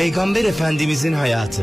Peygamber Efendimizin hayatı.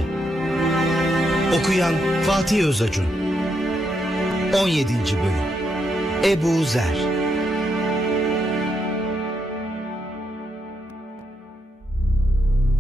Okuyan Fatih Özacun. 17. bölüm. Ebu Zer.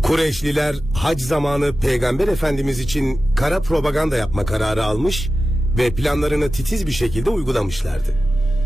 Kureyşliler hac zamanı Peygamber Efendimiz için kara propaganda yapma kararı almış ve planlarını titiz bir şekilde uygulamışlardı.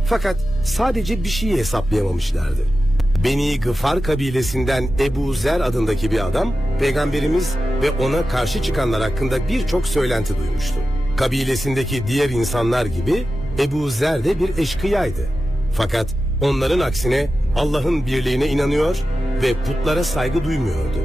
Fakat sadece bir şeyi hesaplayamamışlardı. Beni Gıfar kabilesinden Ebu Zer adındaki bir adam Peygamberimiz ve ona karşı çıkanlar hakkında birçok söylenti duymuştu. Kabilesindeki diğer insanlar gibi Ebu Zer de bir eşkıyaydı. Fakat onların aksine Allah'ın birliğine inanıyor ve putlara saygı duymuyordu.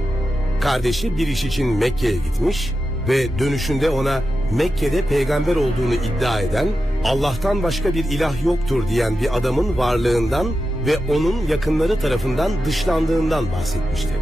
Kardeşi bir iş için Mekke'ye gitmiş ve dönüşünde ona Mekke'de peygamber olduğunu iddia eden, Allah'tan başka bir ilah yoktur diyen bir adamın varlığından ve onun yakınları tarafından dışlandığından bahsetmişti.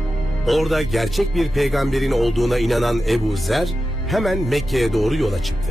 Orada gerçek bir peygamberin olduğuna inanan Ebu Zer hemen Mekke'ye doğru yola çıktı.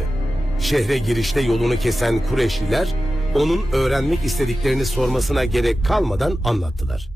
Şehre girişte yolunu kesen Kureşliler onun öğrenmek istediklerini sormasına gerek kalmadan anlattılar.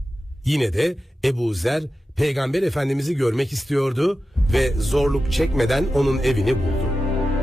Yine de Ebu Zer Peygamber Efendimiz'i görmek istiyordu ve zorluk çekmeden onun evini buldu.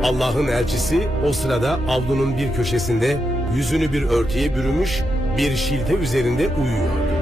Allah'ın elçisi o sırada avlunun bir köşesinde yüzünü bir örtüye bürümüş bir şilte üzerinde uyuyordu.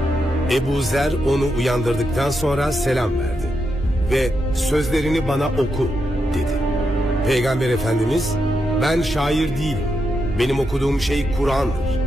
Ebu Zer onu uyandırdıktan sonra selam verdi ve sözlerini bana oku dedi. Peygamber Efendimiz ben şair değilim. Benim okuduğum şey Kur'an'dır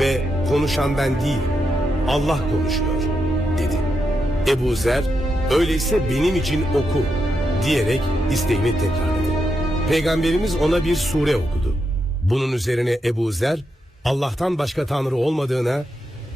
ve konuşan ben değilim. Allah konuşuyor dedi. Ebu Zer öyleyse benim için oku diyerek isteğini tekrarladı. Peygamberimiz ona bir sure okudu. Bunun üzerine Ebu Zer Allah'tan başka tanrı olmadığına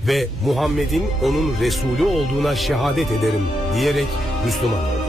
ve Muhammed'in onun Resulü olduğuna şehadet ederim diyerek Müslüman oldu.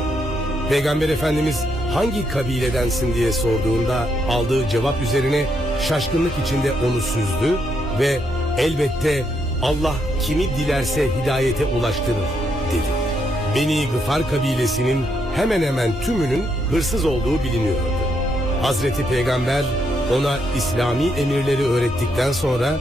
Peygamber Efendimiz hangi kabiledensin diye sorduğunda aldığı cevap üzerine şaşkınlık içinde onu süzdü ve elbette Allah kimi dilerse hidayete ulaştırır dedi. Beni Gıfar kabilesinin hemen hemen tümünün hırsız olduğu biliniyordu. Hazreti Peygamber ona İslami emirleri öğrettikten sonra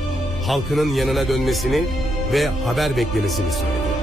halkının yanına dönmesini ve haber beklemesini söyledi.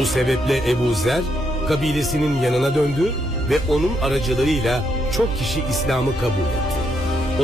Bu sebeple Ebu Zer kabilesinin yanına döndü ve onun aracılığıyla çok kişi İslam'ı kabul etti.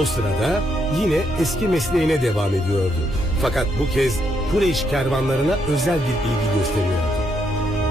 O sırada yine eski mesleğine devam ediyordu. Fakat bu kez Kureyş kervanlarına özel bir ilgi gösteriyordu.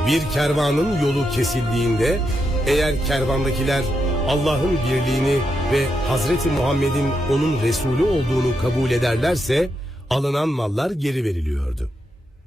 Bir kervanın yolu kesildiğinde eğer kervandakiler Allah'ın birliğini ve Hazreti Muhammed'in onun Resulü olduğunu kabul ederlerse alınan mallar geri veriliyordu.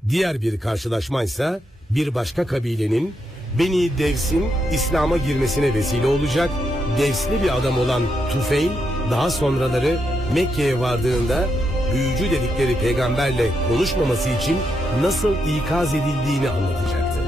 Diğer bir karşılaşma ise bir başka kabilenin Beni Devs'in İslam'a girmesine vesile olacak Devsli bir adam olan Tufeil daha sonraları Mekke'ye vardığında büyücü dedikleri peygamberle konuşmaması için nasıl ikaz edildiğini anlatacaktı.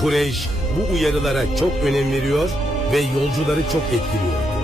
Kureyş bu uyarılara çok önem veriyor ve yolcuları çok etkiliyordu.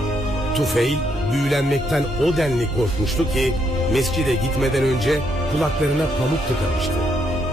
Tufeil büyülenmekten o denli korkmuştu ki mescide gitmeden önce kulaklarına pamuk tıkamıştı.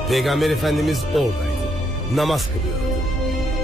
Peygamber Efendimiz oradaydı. Namaz kılıyordu.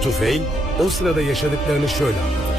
Tufeil o sırada yaşadıklarını şöyle anlatır.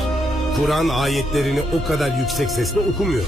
Kur'an ayetlerini o kadar yüksek sesle okumuyordu.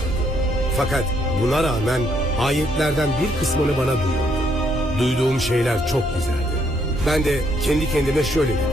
Fakat buna rağmen ayetlerden bir kısmını bana duyuyordu. Duyduğum şeyler çok güzeldi. Ben de kendi kendime şöyle dedim.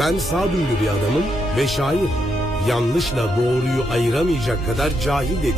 Ben sağduyulu bir adamım ve şair. Yanlışla doğruyu ayıramayacak kadar cahil de değilim.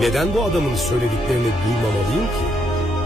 Neden bu adamın söylediklerini duymamalıyım ki?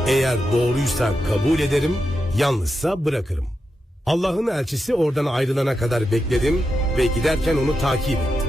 Eğer doğruysa kabul ederim, yanlışsa bırakırım. Allah'ın elçisi oradan ayrılana kadar bekledim ve giderken onu takip ettim.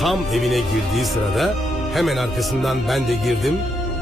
Tam evine girdiği sırada hemen arkasından ben de girdim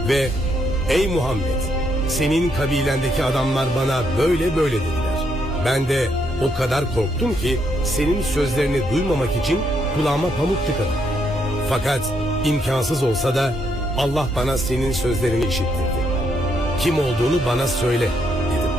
ve ''Ey Muhammed, senin kabilendeki adamlar bana böyle böyle dediler. Ben de o kadar korktum ki senin sözlerini duymamak için kulağıma pamuk tıkadım. Fakat imkansız olsa da Allah bana senin sözlerini işittirdi. Kim olduğunu bana söyle dedim.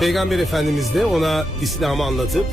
Peygamber Efendimiz de ona İslam'ı anlatıp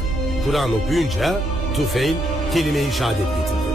Kur'an okuyunca Tufeil kelime-i şehadet getirdi.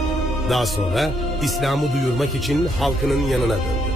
Daha sonra İslam'ı duyurmak için halkının yanına döndü.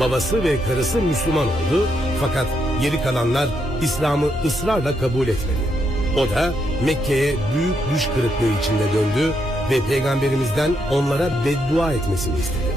Babası ve karısı Müslüman oldu fakat geri kalanlar İslam'ı ısrarla kabul etmedi. O da Mekke'ye büyük düş kırıklığı içinde döndü ve peygamberimizden onlara beddua etmesini istedi.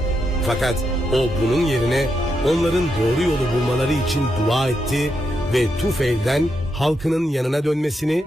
Fakat o bunun yerine onların doğru yolu bulmaları için dua etti ve Tufeil'den halkının yanına dönmesini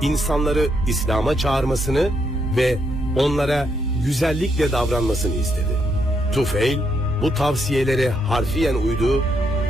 insanları İslam'a çağırmasını ve onlara güzellikle davranmasını istedi. Tufeil bu tavsiyelere harfiyen uydu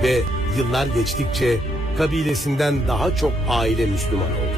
ve yıllar geçtikçe kabilesinden daha çok aile Müslüman oldu.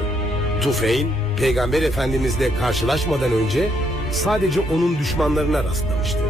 Tufeil, Peygamber Efendimizle karşılaşmadan önce sadece onun düşmanlarına rastlamıştı.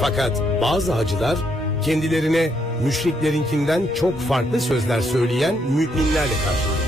Fakat bazı hacılar kendilerine müşriklerinkinden çok farklı sözler söyleyen müminlerle karşılaştılar.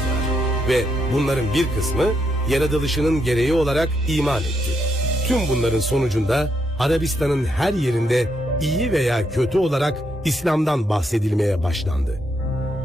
Ve bunların bir kısmı yaratılışının gereği olarak iman etti. Tüm bunların sonucunda Arabistan'ın her yerinde iyi veya kötü olarak İslam'dan bahsedilmeye başlandı.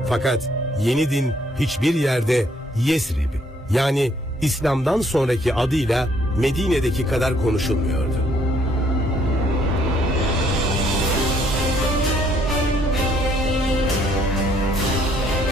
Fakat yeni din hiçbir yerde Yesrib yani İslam'dan sonraki adıyla Medine'deki kadar konuşulmuyordu.